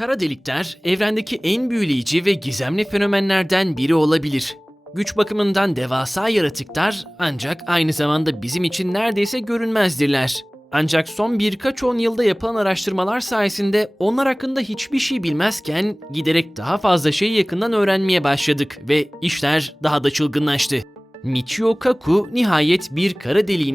Kara delikler evrendeki en büyüleyici ve gizemli fenomenlerden biri olabilir. Güç bakımından devasa yaratıklar ancak aynı zamanda bizim için neredeyse görünmezdirler. Ancak son birkaç on yılda yapılan araştırmalar sayesinde onlar hakkında hiçbir şey bilmezken giderek daha fazla şeyi yakından öğrenmeye başladık ve işler daha da çılgınlaştı. Michio Kaku nihayet bir kara deliğin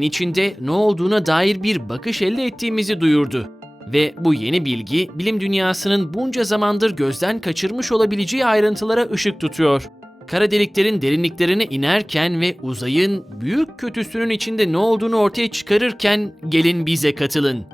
içinde ne olduğuna dair bir bakış elde ettiğimizi duyurdu. Ve bu yeni bilgi bilim dünyasının bunca zamandır gözden kaçırmış olabileceği ayrıntılara ışık tutuyor. Kara deliklerin derinliklerine inerken ve uzayın büyük kötüsünün içinde ne olduğunu ortaya çıkarırken gelin bize katılın.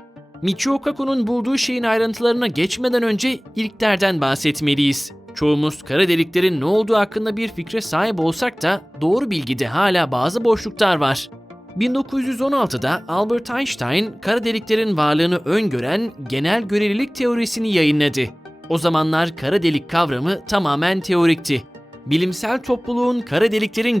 Michio Kaku'nun bulduğu şeyin ayrıntılarına geçmeden önce ilklerden bahsetmeliyiz. Çoğumuz kara deliklerin ne olduğu hakkında bir fikre sahip olsak da doğru bilgide hala bazı boşluklar var. 1916'da Albert Einstein kara deliklerin varlığını öngören genel görelilik teorisini yayınladı. O zamanlar kara delik kavramı tamamen teorikti. Bilimsel topluluğun kara deliklerin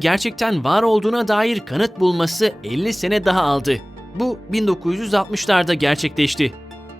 gerçekten var olduğuna dair kanıt bulması 50 sene daha aldı. Bu 1960'larda gerçekleşti.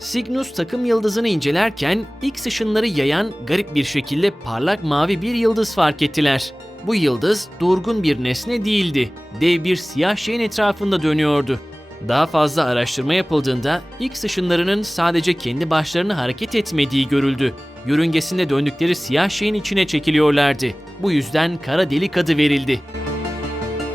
Cygnus takım yıldızını incelerken X ışınları yayan garip bir şekilde parlak mavi bir yıldız fark ettiler. Bu yıldız durgun bir nesne değildi. Dev bir siyah şeyin etrafında dönüyordu. Daha fazla araştırma yapıldığında X ışınlarının sadece kendi başlarına hareket etmediği görüldü. Yörüngesinde döndükleri siyah şeyin içine çekiliyorlardı. Bu yüzden kara delik adı verildi.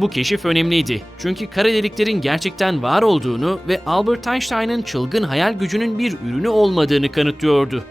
Bu keşif önemliydi. Çünkü kara deliklerin gerçekten var olduğunu ve Albert Einstein'ın çılgın hayal gücünün bir ürünü olmadığını kanıtlıyordu.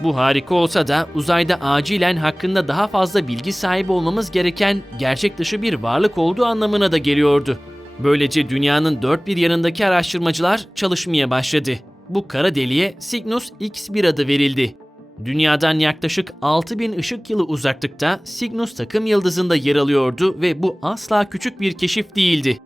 Bu harika olsa da uzayda acilen hakkında daha fazla bilgi sahibi olmamız gereken gerçek dışı bir varlık olduğu anlamına da geliyordu. Böylece dünyanın dört bir yanındaki araştırmacılar çalışmaya başladı. Bu kara deliğe Cygnus X1 adı verildi. Dünyadan yaklaşık 6000 ışık yılı uzaklıkta Cygnus takım yıldızında yer alıyordu ve bu asla küçük bir keşif değildi.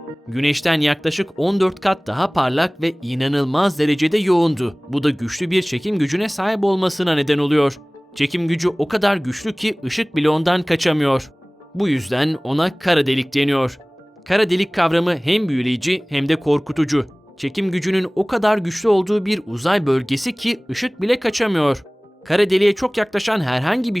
Güneşten yaklaşık 14 kat daha parlak ve inanılmaz derecede yoğundu. Bu da güçlü bir çekim gücüne sahip olmasına neden oluyor. Çekim gücü o kadar güçlü ki ışık bile ondan kaçamıyor. Bu yüzden ona kara delik deniyor. Kara delik kavramı hem büyüleyici hem de korkutucu. Çekim gücünün o kadar güçlü olduğu bir uzay bölgesi ki ışık bile kaçamıyor. Kara deliğe çok yaklaşan herhangi bir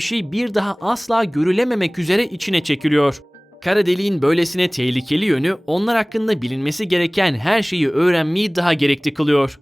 şey bir daha asla görülememek üzere içine çekiliyor. Kara deliğin böylesine tehlikeli yönü onlar hakkında bilinmesi gereken her şeyi öğrenmeyi daha gerekli kılıyor.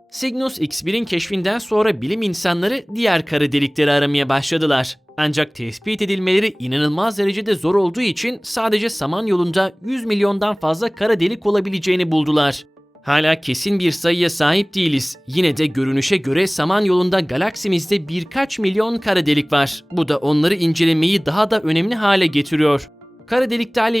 Cygnus X1'in keşfinden sonra bilim insanları diğer kara delikleri aramaya başladılar. Ancak tespit edilmeleri inanılmaz derecede zor olduğu için sadece Samanyolu'nda 100 milyondan fazla kara delik olabileceğini buldular. Hala kesin bir sayıya sahip değiliz. Yine de görünüşe göre Samanyolu'nda galaksimizde birkaç milyon kara delik var. Bu da onları incelemeyi daha da önemli hale getiriyor. Kara deliklerle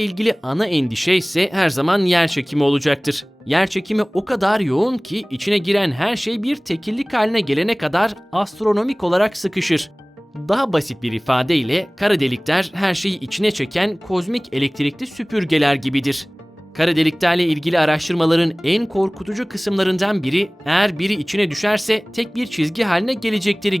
ilgili ana endişe ise her zaman yer çekimi olacaktır. Yer çekimi o kadar yoğun ki içine giren her şey bir tekillik haline gelene kadar astronomik olarak sıkışır. Daha basit bir ifadeyle kara delikler her şeyi içine çeken kozmik elektrikli süpürgeler gibidir. Kara deliklerle ilgili araştırmaların en korkutucu kısımlarından biri eğer biri içine düşerse tek bir çizgi haline gelecekleri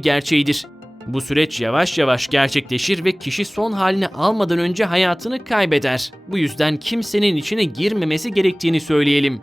gerçeğidir. Bu süreç yavaş yavaş gerçekleşir ve kişi son halini almadan önce hayatını kaybeder. Bu yüzden kimsenin içine girmemesi gerektiğini söyleyelim.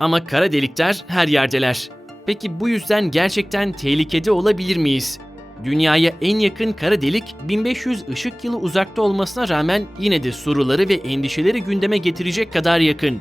Ama kara delikler her yerdeler. Peki bu yüzden gerçekten tehlikede olabilir miyiz? Dünyaya en yakın kara delik 1500 ışık yılı uzakta olmasına rağmen yine de soruları ve endişeleri gündeme getirecek kadar yakın.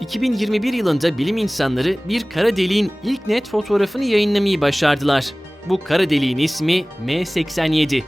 2021 yılında bilim insanları bir kara deliğin ilk net fotoğrafını yayınlamayı başardılar. Bu kara deliğin ismi M87.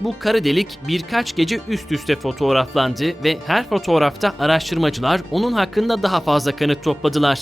Bu kara delik birkaç gece üst üste fotoğraflandı ve her fotoğrafta araştırmacılar onun hakkında daha fazla kanıt topladılar.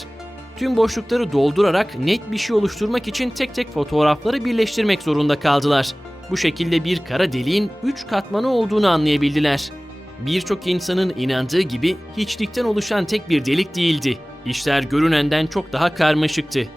Tüm boşlukları doldurarak net bir şey oluşturmak için tek tek fotoğrafları birleştirmek zorunda kaldılar. Bu şekilde bir kara deliğin 3 katmanı olduğunu anlayabildiler. Birçok insanın inandığı gibi hiçlikten oluşan tek bir delik değildi. İşler görünenden çok daha karmaşıktı.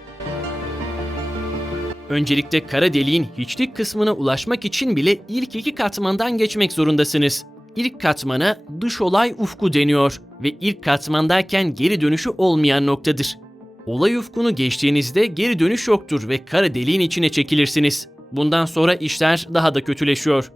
Öncelikle kara deliğin hiçlik kısmına ulaşmak için bile ilk iki katmandan geçmek zorundasınız. İlk katmana dış olay ufku deniyor ve ilk katmandayken geri dönüşü olmayan noktadır. Olay ufkunu geçtiğinizde geri dönüş yoktur ve kara deliğin içine çekilirsiniz. Bundan sonra işler daha da kötüleşiyor.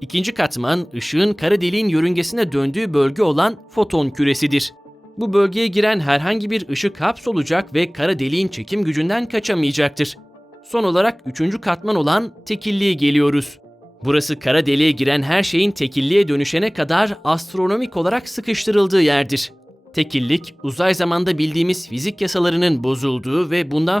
İkinci katman ışığın kara deliğin yörüngesine döndüğü bölge olan foton küresidir. Bu bölgeye giren herhangi bir ışık hapsolacak ve kara deliğin çekim gücünden kaçamayacaktır. Son olarak üçüncü katman olan tekilliğe geliyoruz. Burası kara deliğe giren her şeyin tekilliğe dönüşene kadar astronomik olarak sıkıştırıldığı yerdir. Tekillik, uzay zamanda bildiğimiz fizik yasalarının bozulduğu ve bundan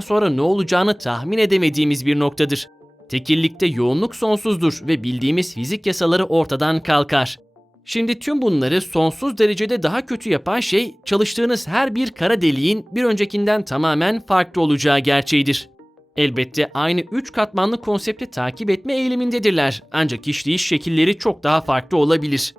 sonra ne olacağını tahmin edemediğimiz bir noktadır. Tekillikte yoğunluk sonsuzdur ve bildiğimiz fizik yasaları ortadan kalkar. Şimdi tüm bunları sonsuz derecede daha kötü yapan şey çalıştığınız her bir kara deliğin bir öncekinden tamamen farklı olacağı gerçeğidir. Elbette aynı 3 katmanlı konsepti takip etme eğilimindedirler ancak işleyiş şekilleri çok daha farklı olabilir.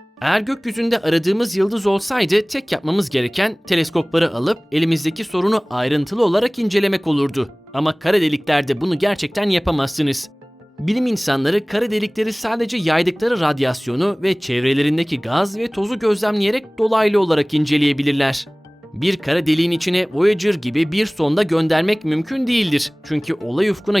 Eğer gökyüzünde aradığımız yıldız olsaydı tek yapmamız gereken teleskopları alıp elimizdeki sorunu ayrıntılı olarak incelemek olurdu. Ama kara deliklerde bunu gerçekten yapamazsınız. Bilim insanları kara delikleri sadece yaydıkları radyasyonu ve çevrelerindeki gaz ve tozu gözlemleyerek dolaylı olarak inceleyebilirler. Bir kara deliğin içine Voyager gibi bir sonda göndermek mümkün değildir. Çünkü olay ufkuna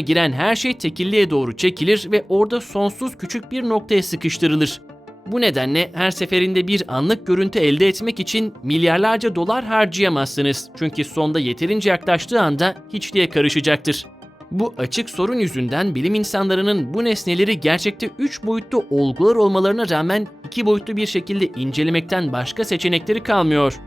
giren her şey tekilliğe doğru çekilir ve orada sonsuz küçük bir noktaya sıkıştırılır. Bu nedenle her seferinde bir anlık görüntü elde etmek için milyarlarca dolar harcayamazsınız. Çünkü sonda yeterince yaklaştığı anda hiçliğe karışacaktır. Bu açık sorun yüzünden bilim insanlarının bu nesneleri gerçekte 3 boyutlu olgular olmalarına rağmen 2 boyutlu bir şekilde incelemekten başka seçenekleri kalmıyor.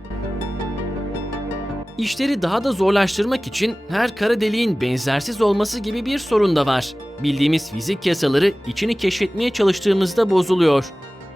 İşleri daha da zorlaştırmak için her kara deliğin benzersiz olması gibi bir sorun da var. Bildiğimiz fizik yasaları içini keşfetmeye çalıştığımızda bozuluyor.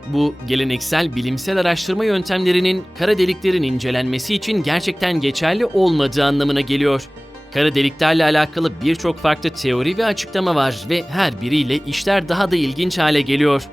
Bu geleneksel bilimsel araştırma yöntemlerinin kara deliklerin incelenmesi için gerçekten geçerli olmadığı anlamına geliyor. Kara deliklerle alakalı birçok farklı teori ve açıklama var ve her biriyle işler daha da ilginç hale geliyor.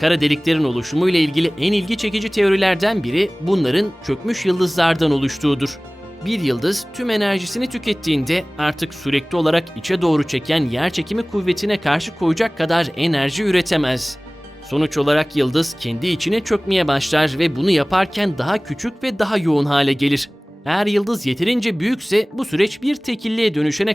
Kara deliklerin oluşumu ile ilgili en ilgi çekici teorilerden biri bunların çökmüş yıldızlardan oluştuğudur. Bir yıldız tüm enerjisini tükettiğinde artık sürekli olarak içe doğru çeken yer çekimi kuvvetine karşı koyacak kadar enerji üretemez. Sonuç olarak yıldız kendi içine çökmeye başlar ve bunu yaparken daha küçük ve daha yoğun hale gelir. Eğer yıldız yeterince büyükse bu süreç bir tekilliğe dönüşene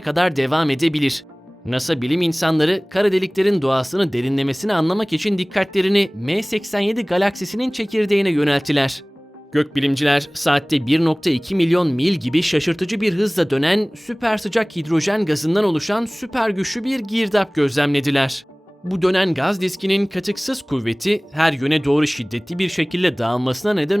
kadar devam edebilir. NASA bilim insanları kara deliklerin doğasını derinlemesine anlamak için dikkatlerini M87 galaksisinin çekirdeğine yönelttiler. Gökbilimciler saatte 1.2 milyon mil gibi şaşırtıcı bir hızla dönen süper sıcak hidrojen gazından oluşan süper güçlü bir girdap gözlemlediler. Bu dönen gaz diskinin katıksız kuvveti her yöne doğru şiddetli bir şekilde dağılmasına neden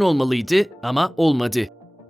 olmalıydı ama olmadı.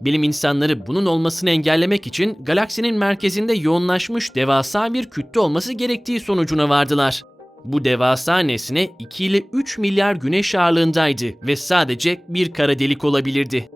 Bilim insanları bunun olmasını engellemek için galaksinin merkezinde yoğunlaşmış devasa bir kütle olması gerektiği sonucuna vardılar. Bu devasa nesne 2 ile 3 milyar güneş ağırlığındaydı ve sadece bir kara delik olabilirdi.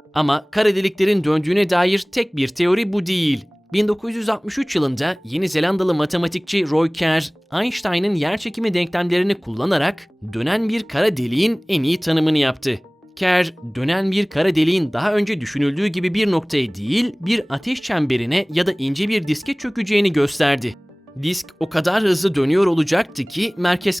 Ama kara deliklerin döndüğüne dair tek bir teori bu değil. 1963 yılında Yeni Zelandalı matematikçi Roy Kerr, Einstein'ın yerçekimi denklemlerini kullanarak dönen bir kara deliğin en iyi tanımını yaptı. Kerr, dönen bir kara deliğin daha önce düşünüldüğü gibi bir noktaya değil, bir ateş çemberine ya da ince bir diske çökeceğini gösterdi. Disk o kadar hızlı dönüyor olacaktı ki merkez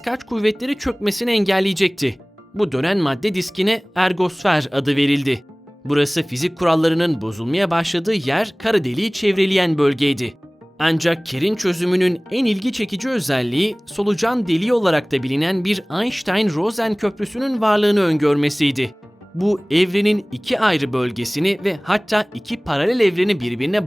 kaç kuvvetleri çökmesini engelleyecekti. Bu dönen madde diskine ergosfer adı verildi. Burası fizik kurallarının bozulmaya başladığı yer kara deliği çevreleyen bölgeydi. Ancak Kerr'in çözümünün en ilgi çekici özelliği solucan deliği olarak da bilinen bir Einstein-Rosen köprüsünün varlığını öngörmesiydi. Bu evrenin iki ayrı bölgesini ve hatta iki paralel evreni birbirine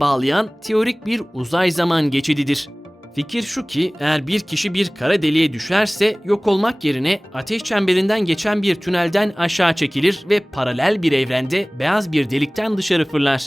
bağlayan teorik bir uzay zaman geçididir. Fikir şu ki eğer bir kişi bir kara deliğe düşerse yok olmak yerine ateş çemberinden geçen bir tünelden aşağı çekilir ve paralel bir evrende beyaz bir delikten dışarı fırlar.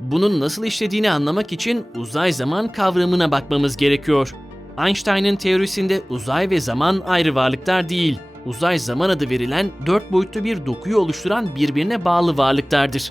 Bunun nasıl işlediğini anlamak için uzay zaman kavramına bakmamız gerekiyor. Einstein'ın teorisinde uzay ve zaman ayrı varlıklar değil, uzay zaman adı verilen dört boyutlu bir dokuyu oluşturan birbirine bağlı varlıklardır.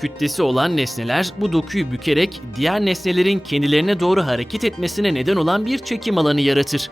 Kütlesi olan nesneler bu dokuyu bükerek diğer nesnelerin kendilerine doğru hareket etmesine neden olan bir çekim alanı yaratır.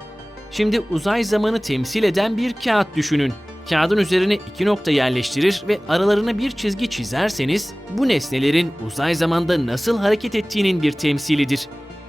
Şimdi uzay zamanı temsil eden bir kağıt düşünün. Kağıdın üzerine iki nokta yerleştirir ve aralarına bir çizgi çizerseniz bu nesnelerin uzay zamanda nasıl hareket ettiğinin bir temsilidir.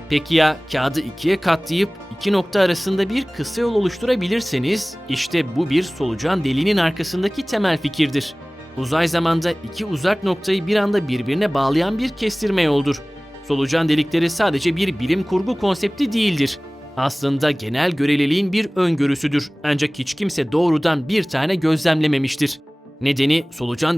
Peki ya kağıdı ikiye katlayıp iki nokta arasında bir kısa yol oluşturabilirseniz işte bu bir solucan deliğinin arkasındaki temel fikirdir. Uzay zamanda iki uzak noktayı bir anda birbirine bağlayan bir kestirme yoldur. Solucan delikleri sadece bir bilim kurgu konsepti değildir. Aslında genel göreliliğin bir öngörüsüdür ancak hiç kimse doğrudan bir tane gözlemlememiştir. Nedeni solucan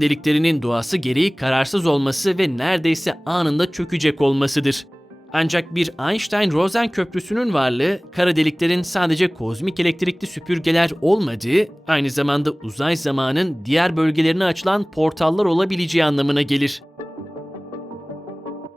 deliklerinin doğası gereği kararsız olması ve neredeyse anında çökecek olmasıdır. Ancak bir Einstein-Rosen köprüsünün varlığı kara deliklerin sadece kozmik elektrikli süpürgeler olmadığı, aynı zamanda uzay zamanın diğer bölgelerine açılan portallar olabileceği anlamına gelir.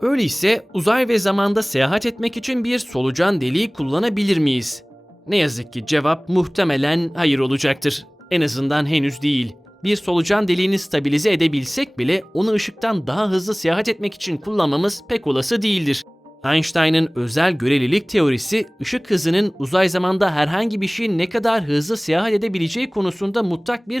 Öyleyse uzay ve zamanda seyahat etmek için bir solucan deliği kullanabilir miyiz? Ne yazık ki cevap muhtemelen hayır olacaktır. En azından henüz değil. Bir solucan deliğini stabilize edebilsek bile onu ışıktan daha hızlı seyahat etmek için kullanmamız pek olası değildir. Einstein'ın özel görelilik teorisi ışık hızının uzay zamanda herhangi bir şeyin ne kadar hızlı seyahat edebileceği konusunda mutlak bir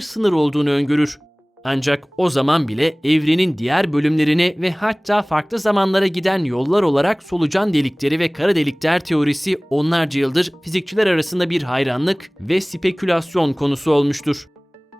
sınır olduğunu öngörür. Ancak o zaman bile evrenin diğer bölümlerine ve hatta farklı zamanlara giden yollar olarak solucan delikleri ve kara delikler teorisi onlarca yıldır fizikçiler arasında bir hayranlık ve spekülasyon konusu olmuştur.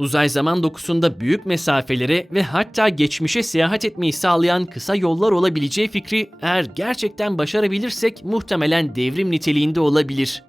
Uzay zaman dokusunda büyük mesafelere ve hatta geçmişe seyahat etmeyi sağlayan kısa yollar olabileceği fikri eğer gerçekten başarabilirsek muhtemelen devrim niteliğinde olabilir.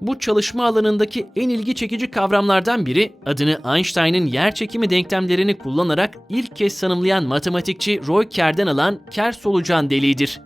Bu çalışma alanındaki en ilgi çekici kavramlardan biri adını Einstein'ın yer çekimi denklemlerini kullanarak ilk kez tanımlayan matematikçi Roy Kerr'den alan Kerr solucan deliğidir.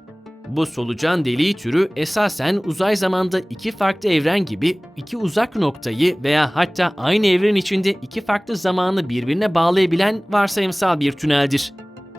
Bu solucan deliği türü esasen uzay zamanda iki farklı evren gibi iki uzak noktayı veya hatta aynı evren içinde iki farklı zamanı birbirine bağlayabilen varsayımsal bir tüneldir.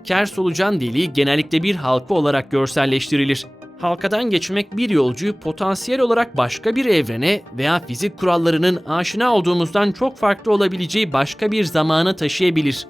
Kerr solucan deliği genellikle bir halka olarak görselleştirilir. Halkadan geçmek bir yolcuyu potansiyel olarak başka bir evrene veya fizik kurallarının aşina olduğumuzdan çok farklı olabileceği başka bir zamana taşıyabilir.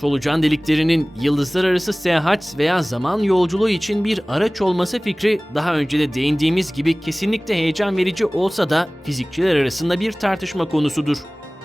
Solucan deliklerinin yıldızlar arası seyahat veya zaman yolculuğu için bir araç olması fikri daha önce de değindiğimiz gibi kesinlikle heyecan verici olsa da fizikçiler arasında bir tartışma konusudur.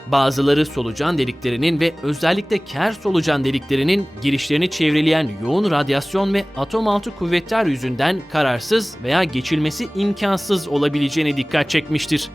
Bazıları solucan deliklerinin ve özellikle ker solucan deliklerinin girişlerini çevreleyen yoğun radyasyon ve atom altı kuvvetler yüzünden kararsız veya geçilmesi imkansız olabileceğine dikkat çekmiştir.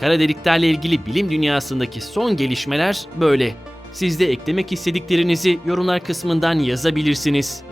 Kara deliklerle ilgili bilim dünyasındaki son gelişmeler böyle. Siz de eklemek istediklerinizi yorumlar kısmından yazabilirsiniz.